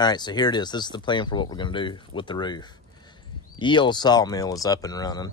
All right, so here it is. This is the plan for what we're going to do with the roof. Ye old sawmill is up and running.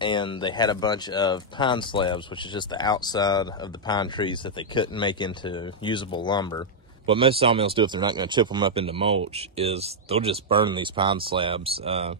And they had a bunch of pine slabs, which is just the outside of the pine trees that they couldn't make into usable lumber. What most sawmills do if they're not going to chip them up into mulch is they'll just burn these pine slabs. Uh,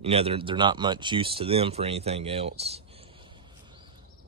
you know, they're, they're not much use to them for anything else.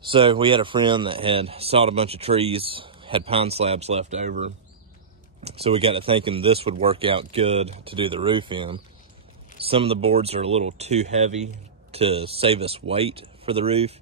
So we had a friend that had sawed a bunch of trees, had pine slabs left over. So we got to thinking this would work out good to do the roof in. Some of the boards are a little too heavy to save us weight for the roof,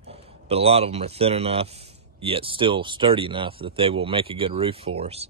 but a lot of them are thin enough, yet still sturdy enough that they will make a good roof for us.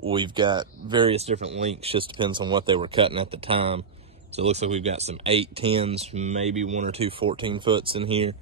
We've got various different lengths, just depends on what they were cutting at the time. So it looks like we've got some 8 10s, maybe one or two 14 foots in here.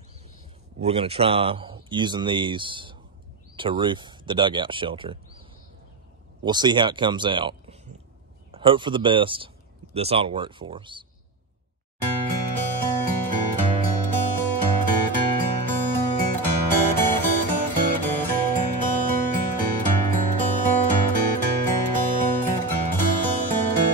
We're to try using these to roof the dugout shelter. We'll see how it comes out. Hope for the best. This ought to work for us.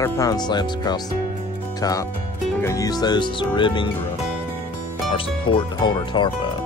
Our pine slabs across the top. We're going to use those as a ribbing or a, our support to hold our tarp up.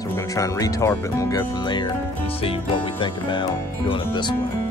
So we're going to try and retarp it and we'll go from there and see what we think about doing it this way.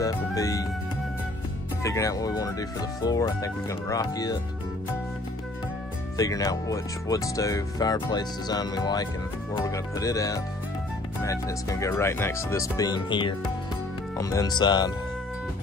Step will be figuring out what we want to do for the floor. I think we're gonna rock it. Figuring out which wood stove fireplace design we like and where we're gonna put it at. Imagine it's gonna go right next to this beam here on the inside,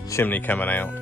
chimney coming out.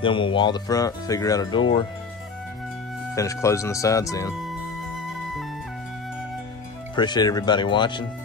Then we'll wall the front, figure out a door, finish closing the sides in. Appreciate everybody watching.